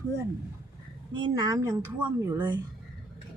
เพื่อนๆ นี่น้ำยังท่วมอยู่เลย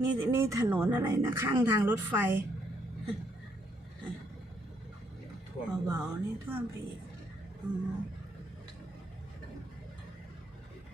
นี่นี่ถนนอะไรนะ ข้างทางรถไฟท่วมเบาๆนี่ท่วมไปอีกอืม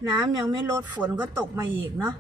น้ำยังไม่ลดฝนก็ตกมาอีกเนาะ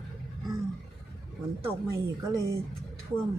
อืมฝนตกมาอีกก็เลยท่วม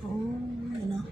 โอ้ยเนาะ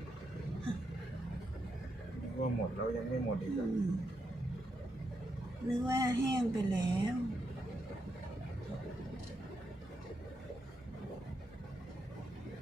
ว่าหมดแล้วยังไม่หมดอีกอือะม นึกว่าแห้งไปแล้ว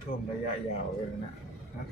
ท่วมระยะยาวเลยนะฮะ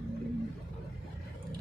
อืม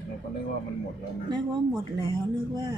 เราก็นึกว่ามันหมดแล้วนะนึกว่าหมดแล้วนึกว่า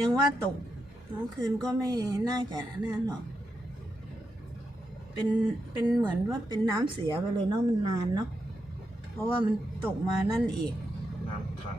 ยังว่าตกเมื่อคืนก็ไม่น่าจะนั่นหรอก เป็นเป็นเหมือนว่าเป็นน้ำเสียไปเลยเนาะมันนานเนาะเพราะว่ามันตกมานั่นอีก น้ำขัง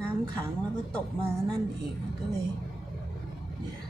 น้ำขังแล้วก็ตกมานั่นอีกก็เลยเนี่ย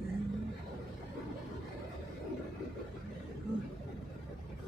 อืมอืม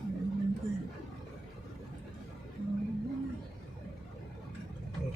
อืมเพื่อนๆอืม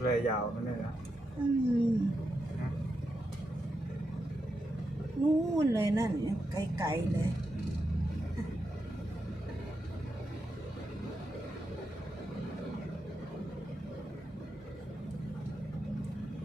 ระยะยาวนั่นเลยนะ อืม นะนู่นเลยนั่นไกลๆเลย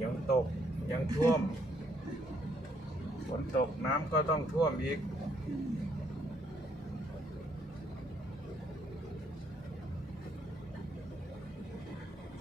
ยังตกยังท่วมฝนตกน้ำก็ต้องท่วมอีก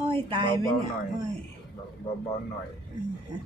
อ้อยตายไหมเนี่ยเบาๆหน่อยอ้อยเบาๆหน่อยอืมฮะ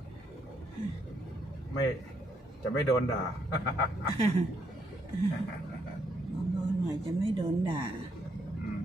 ไม่ จะไม่โดนด่าเบาๆหน่อยจะไม่โดนด่าอืม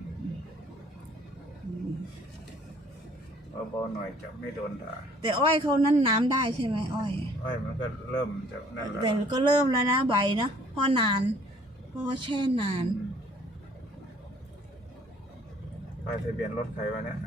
อืมเบาๆหน่อยจะไม่โดนด่าแต่อ้อยเขานั่นน้ำได้ใช่ไหมอ้อยอ้อยมันก็เริ่มจะนั่นแล้วแต่ก็เริ่มแล้วนะใบนะเพราะนานเพราะว่าแช่นานอืมป้ายทะเบียนรถใครวะเนี่ย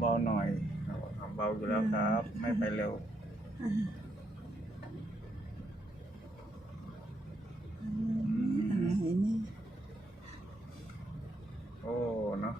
เบาๆหน่อยเอาเบาอยู่แล้วครับ ไม่ไปเร็ว อะไรเนี่ยโอ้เนาะ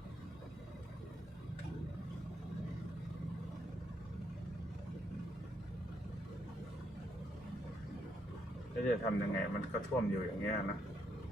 แล้วจะทำยังไง มันก็ท่วมอยู่อย่างเงี้ยนะ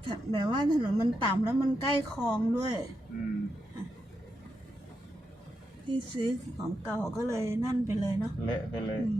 แต่แบบว่าถนนมันต่ำแล้วมันใกล้คลองด้วย อืมที่ซื้อของเก่าก็เลยนั่นไปเลยเนาะ เละไปเลย อืม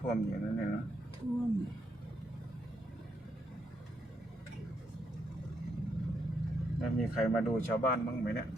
ท่วมอยู่นั่นเองนะท่วมแล้วมีใครมาดูชาวบ้านบ้างไหมเนี่ย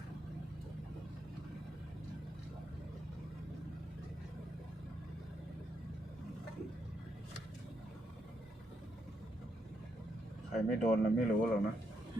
ใครไม่โดนเราไม่รู้หรอกนะ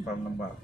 ความลำบาก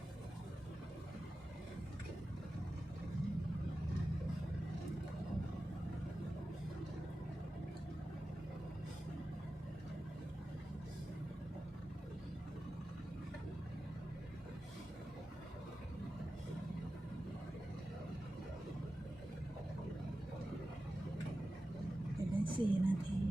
สี่นาที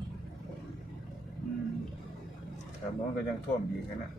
อืมแต่โน้นก็ยังท่วมอีกนะ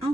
เอ้า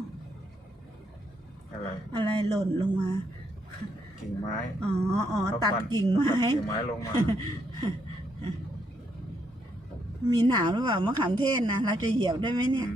อะไร อะไรหล่นลงมา กิ่งไม้ อ๋ออ๋อเขาตัดฟันกิ่งไม้ตัดกิ่งไม้ลงมา มีหนามหรือเปล่ามะขามเทศนะ เราจะเหยียบได้ไหมเนี่ย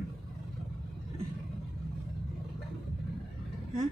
ฮะ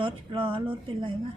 รถล้อรถเป็นไรวะ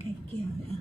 ใครเกี่ยวอ่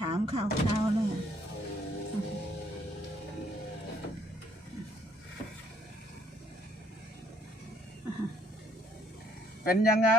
ถามข่าวคราวเลยเป็นยังไง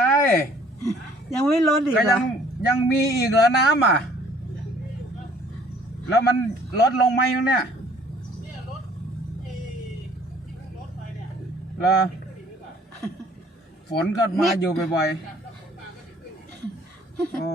ยังไม่ลดอีกเหรอยังยังมีอีกเหรอน้ำอะ แล้วมันลดลงไหมเนี่ยเหรอฝนก็มาอยู่บ่อยๆโอ้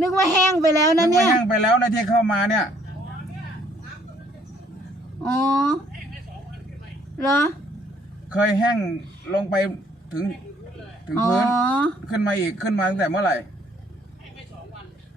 นึกว่าแห้งไปแล้วนะนึกว่าเนี่ยแห้งไปแล้วนะที่เข้ามาเนี่ยอ๋อเหรอ เคยแห้งลงไปถึงถึงอ๋อพื้นขึ้นมาอีกขึ้นมาตั้งแต่เมื่อไหร่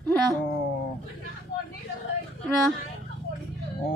เหรอโอ้เหรอโอ้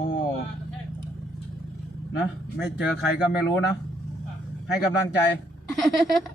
นะไม่เจอใครก็ไม่รู้นะให้กำลังใจ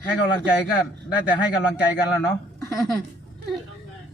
ให้กำลังใจก็ได้แต่ให้กำลังใจกันแล้วเนาะ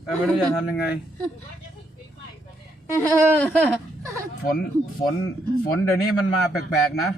แต่ไม่รู้จะทำยังไงฝนฝนฝนเดี๋ยวนี้มันมาแปลกๆนะ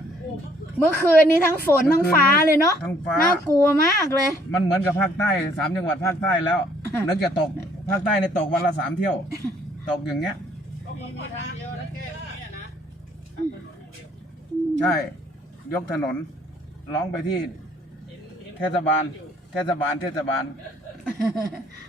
เมื่อคืนนี้ทั้งฝนทั้งฟ้าเลยเนาะทั้งฟ้า น่ากลัวมากเลย มันเหมือนกับภาคใต้สามจังหวัดภาคใต้แล้วนึกจะตกภาคใต้ในตกวันละสามเที่ยว ตกอย่างเงี้ย ใช่ ยกถนน ร้องไปที่เทศบาล เทศบาลเทศบาล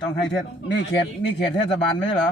ต้องให้เทศนี่เขตนี่เขตเทศบาลไม่ใช่เหรอ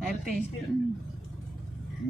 ไอ้ปี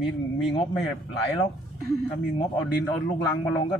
มีมีงบไม่ไหลหรอกถ้ามีงบเอาดินเอาลูกลังมาลงก็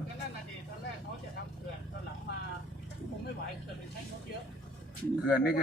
เขื่อนนี่ก็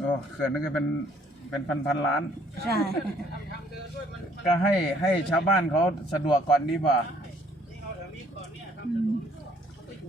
โอ้เขื่อนนี่ก็เป็นเป็นพันพันๆล้าน ใช่ก็ให้ให้ชาวบ้านเขาสะดวกก่อนดีกว่า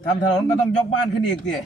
ทำถนนก็ต้องยกบ้านขึ้นอีกดิ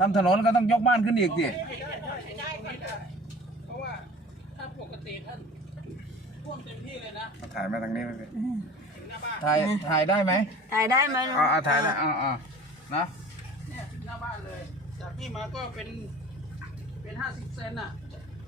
ทำถนนก็ต้องยกบ้านขึ้นอีกดิเพราะว่าถ้าปกติท่านท่วมเต็มที่เลยนะ ถ่ายมาทางนี้เลยถึงหน้าบ้านถ่ายถ่ายได้ไหมถ่ายได้ไหมลุงอ๋อาถ่ายได้อ๋อานะเนี่ยถึงหน้าบ้านเลย จากนี่มาก็เป็น เป็นห้าสิบเซนอะ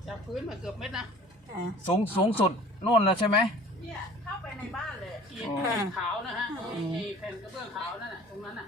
จากพื้นมาเกือบเมตรนะอะสูงสูงสุดนู่นแล้วใช่ไหมเนี่ยเข้าไปในบ้านเลยอีอ๋อแผ่นขาวนะฮะไอ้แผ่นกระเบื้องขาวนั่นน่ะตรงนั้นน่ะ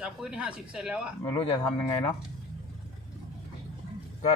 จากพื้นที่ห้าสิบเซนแล้วอะไม่รู้จะทำยังไงเนาะก็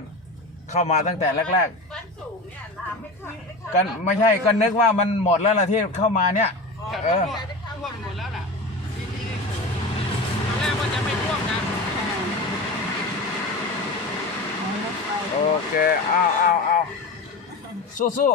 เข้ามาตั้งแต่แรกบ้าน สูงเนี่ยน้ำไม่เข้าไม่เข้าๆกันไม่ใช่ก็นึกว่ามันหมดแล้วล่ะที่เข้ามาเนี่ย เออ ท่วมหมดแล้วน่ะที่ที่ตอนแรกว่าจะไม่ท่วมนะรถไฟโอเคเอาเอาเอาสู้สู้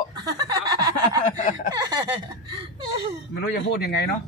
ไม่รู้จะพูดยังไงเนาะ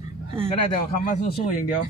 ก็ได้แต่คำว่าสู้สู้อย่างเดียว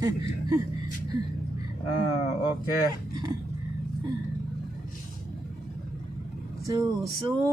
เออโอเค สู้สู้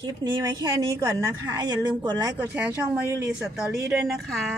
คลิปนี้ไว้แค่นี้ก่อนนะคะ อย่าลืมกดไลค์ กดแชร์ช่องมายุรีสตอรี่ด้วยนะคะ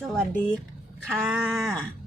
สวัสดีค่ะ